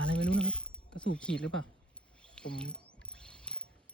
อะไรไม่รู้นะครับกระสูบขีดหรือเปล่า ผม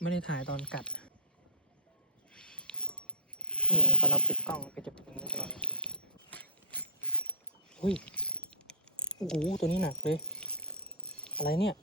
ไม่ได้ถ่ายตอนกัดนี่พอเราปิดกล้องก็จะเป็นอย่างนี้ตลอดอุ้ยโอ้โหตัวนี้หนักเลย อะไรเนี่ย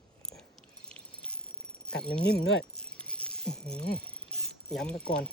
กัดนิ่มๆด้วยอื้อหือย้ำไปก่อน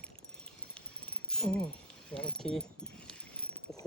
อืมย้ำอีกที โอ้โห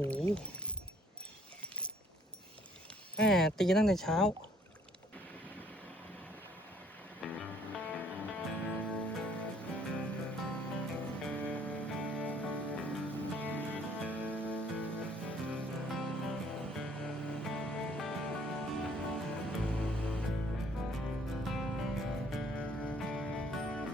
แหมตีตั้งแต่เช้า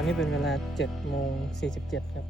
อนนี้เป็นเวลา7โมง47ครับ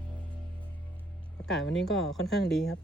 อากาศวันนี้ก็ค่อนข้างดีครับ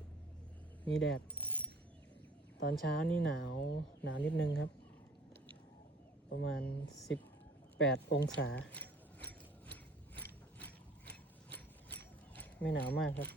มีแดด ตอนเช้านี่หนาวหนาวนิดนึงครับ ประมาณ 18 องศา ไม่หนาวมากครับ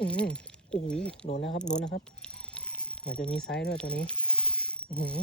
อืมโอ้โหโดนแล้วครับ โดนแล้วครับ เหมือนจะมีไซส์ด้วยตัวนี้ อือหือ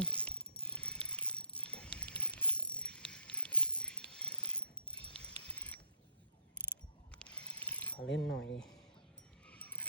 ขอเล่นหน่อย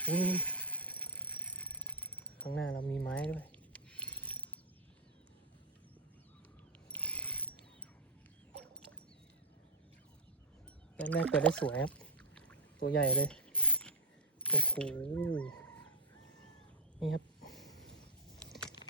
อุ้ยข้างหน้าเรามีไม้ด้วยแม่แม่เปิดได้สวยครับ ตัวใหญ่เลย โอ้โห นี่ครับ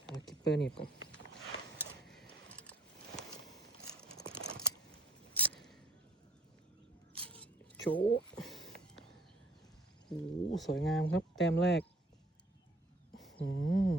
เอกิปเปอร์นี่ผมโชว์โอ้โหสวยงามครับ แต้มแรก อืม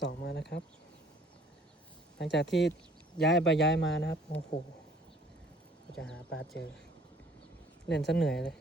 สองมานะครับ หลังจากที่ย้ายไปย้ายมานะครับ โอ้โห จะหาปลาเจอ เล่นซะเหนื่อยเลย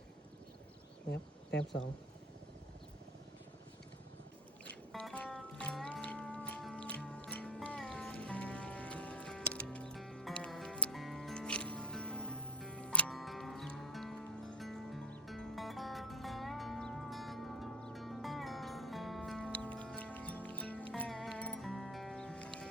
นะครับแต้มสอง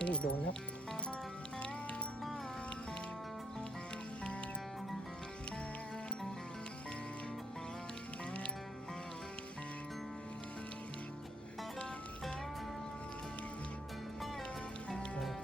นี่โดนแล้ว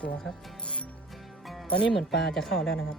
ตัวครับ ตอนนี้เหมือนปลาจะเข้าแล้วนะครับ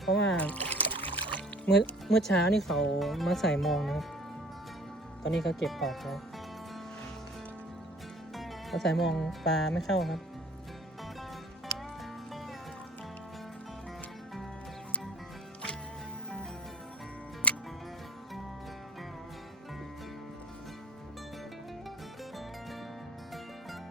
เพราะว่าเมื่อเมื่อเช้านี่เขามาใส่มองนะครับ ตอนนี้เขาเก็บปอกแล้วมาใส่มองปลาไม่เข้าครับ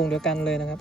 ปรุงเดียวกันเลยนะครับ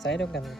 ไซส์เดียวกันเลย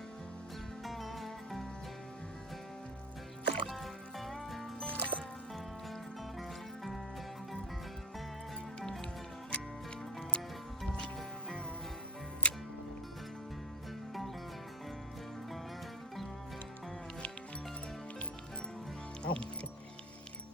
เอ้า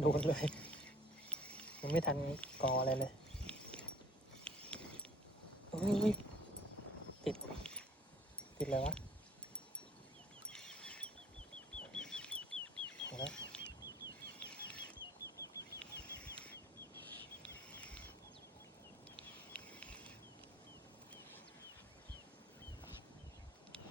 โดนเลยยังไม่ทันกออะไรเลย เฮ้ย ติดอะไรวะเอาละ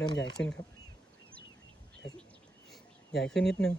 เริ่มใหญ่ขึ้นครับ ใหญ่ขึ้นนิดนึง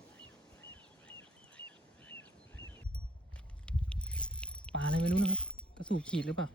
ปลาอะไรไม่รู้นะครับ กระสูบขีดหรือเปล่า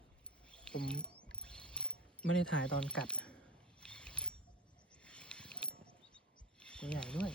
ผมไม่ได้ถ่ายตอนกัดตัวใหญ่ด้วย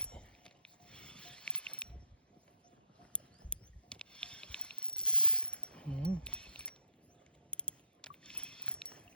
อืม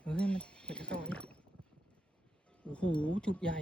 เฮ้ยมันมันจะต้องอันนี้โอ้โห จุดใหญ่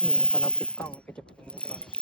นี่พอเราปิดกล้องก็จะเป็นอย่างนี้ตลอดเลย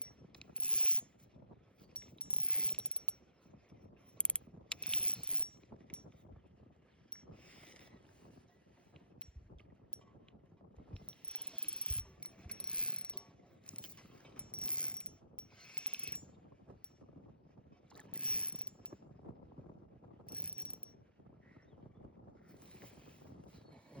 อื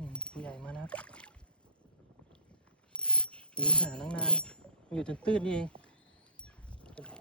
มตัวใหญ่มานะครับ มี หาตั้งนาน อยู่จนตื้นนี่เองโอ้โห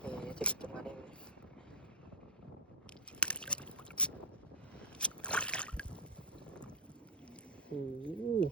เอ๊ะจะจะมาได้ไหมโอ้โห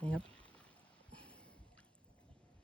นี่ครับ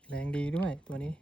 แรงดีด้วยตัวนี้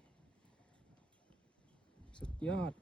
สุดยอด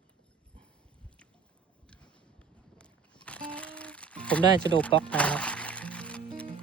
ผม ได้ชะโดป๊อกมาครับ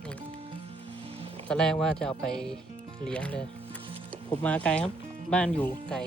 นี่ตอนแรกว่าจะเอาไปเลี้ยงเลย ผมมาไกลครับ บ้านอยู่ไกล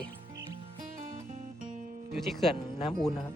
อยู่ที่เขื่อนน้ำอูนนะครับ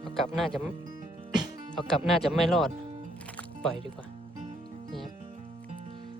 เอากลับน่าจะ เอากลับน่าจะไม่รอด ปล่อยดีกว่า นี่ครับ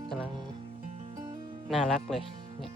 กำลัง น่ารักเลย เนี่ย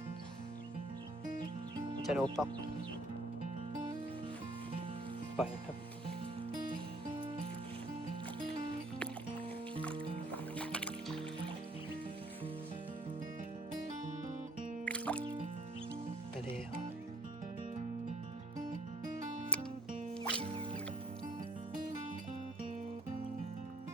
ชะโดป๊อก ปล่อยครับ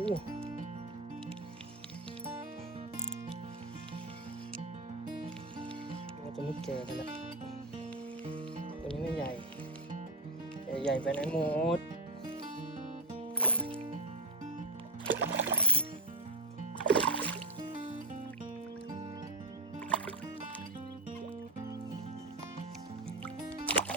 เราจะไม่เจอกันละตัวนี้ไม่ใหญ่ ใหญ่ไปไหนหมด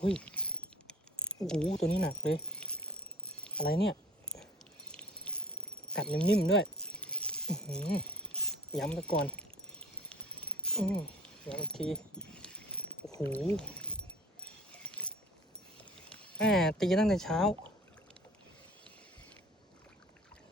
เฮ้ย โอ้โห ตัวนี้หนักเลย อะไรเนี่ย กัดนิ่มๆด้วยย้ำไปก่อนอืมย้ำอีกที โอ้โหแหมตีตั้งแต่เช้า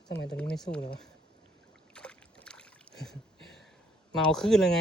ทำไมตัวนี้ไม่สู้เลยวะเมาขึ้นเลยไง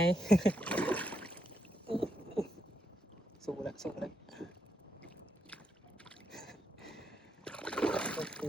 สู้แล้วสู้แล้ว โอ้โห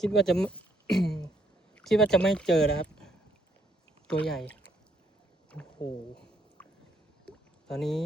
คิดว่าจะ คิดว่าจะไม่เจอนะครับ ตัวใหญ่ โอ้โห ตอนนี้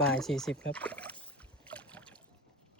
บ่ายสี่สิบครับ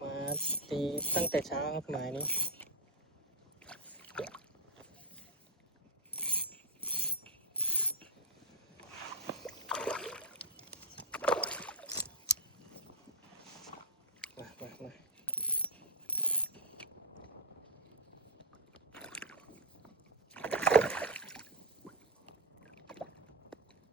มาตีตั้งแต่เช้าครับหมายนี้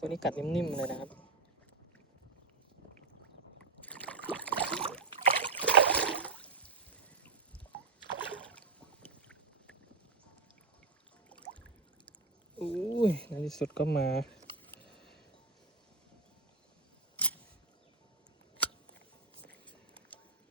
ตัวนี้กัดนิ่มๆเลยนะครับอุ้ยในที่สุดก็มา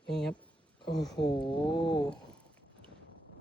นี่ครับ โอ้โห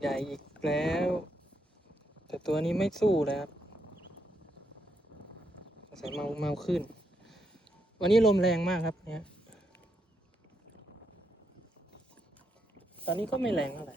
ใหญ่อีกแล้ว แต่ตัวนี้ไม่สู้เลยครับใส่เมาเมาขึ้นวันนี้ลมแรงมากครับเนี่ยตอนนี้ก็ไม่แรงเท่าไหร่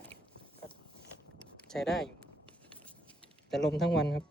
ใช้ได้อยู่ แต่ลมทั้งวันครับ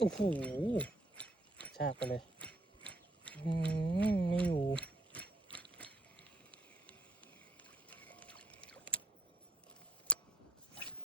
โอ้โหชากไปเลยอืมไม่อยู่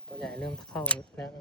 ตัวใหญ่เริ่มเข้าแล้ว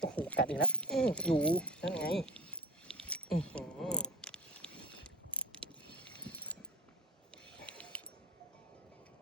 โอ้โหกัดอีกแล้วอื้ออยู่นั่นไง อือหือ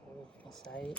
โอ้ยไซส์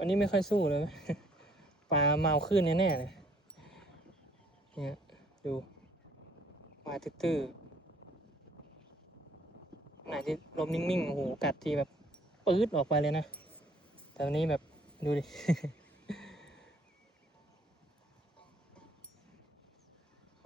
วันนี้ไม่ค่อยสู้เลยปลาเมาขึ้นแน่ๆเลยเนี่ยดูวาตื้อๆไหนที่ลมนิ่งๆโอ้โหกัดทีแบบปื๊ดออกไปเลยนะ แต่วันนี้แบบดูดิ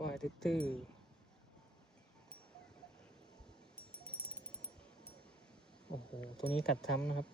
วาตื้อๆโอ้โห ตัวนี้กัดซ้ำนะครับ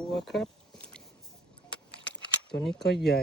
ตัวครับ ตัวนี้ก็ใหญ่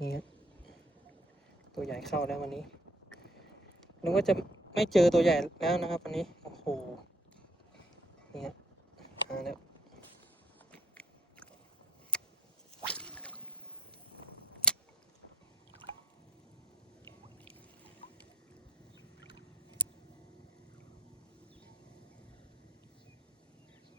นี่ครับตัวใหญ่เข้าแล้ววันนี้นึกว่าจะไม่เจอตัวใหญ่แล้วนะครับวันนี้ โอ้โห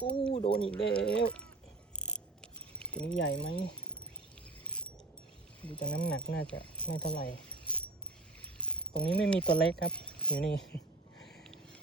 อู้โดนอีกแล้วตัวนี้ใหญ่ไหมดูจากน้ำหนักน่าจะไม่เท่าไหร่ ตรงนี้ไม่มีตัวเล็กครับ อยู่นี่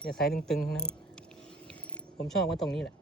อย่าไซส์ตึงๆทั้งนั้นผมชอบว่าตรงนี้แหละ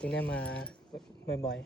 ถึงได้มาบ่อย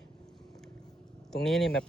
ๆ ตรงนี้นี่แบบ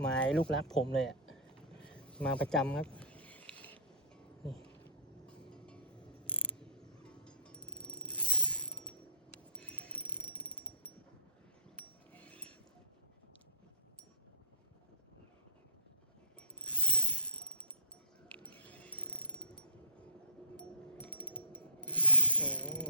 หมายลูกรักผมเลยอะมาประจำครับ อื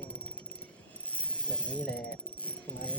มแบบนี้แหละ มัน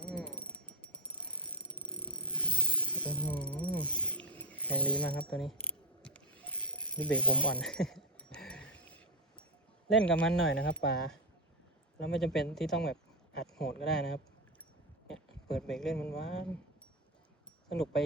อืมอื้อหือแรงดีมากครับ ตัวนี้ดูเบรกผมอ่อน เล่นกับมันหน่อยนะครับปลาแล้วไม่จำเป็นที่ต้องแบบอัดโหดก็ได้นะครับเนี่ยเปิดเบรกเล่นมันหวานสนุกไป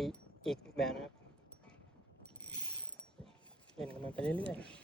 อีกแบบนะครับ เล่นกับมันไปเรื่อยๆ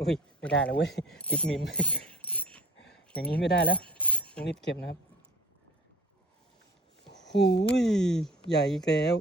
อุ้ยไม่ได้แล้วเว้ย ติดมิม อย่างนี้ไม่ได้แล้ว ต้องรีบเก็บนะครับ หูยใหญ่อีกแล้ว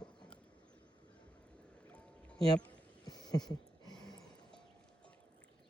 นี่ครับ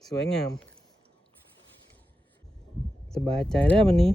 สวยงาม สบายใจแล้ววันนี้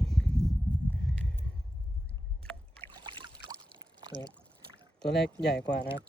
ตัวแรกใหญ่กว่านะครับ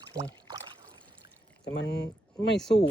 แต่มันไม่สู้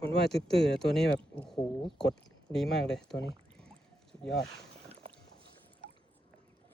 มันว่ายตื้อๆแต่ตัวนี้แบบ โอ้โห กดดีมากเลยตัวนี้ สุดยอด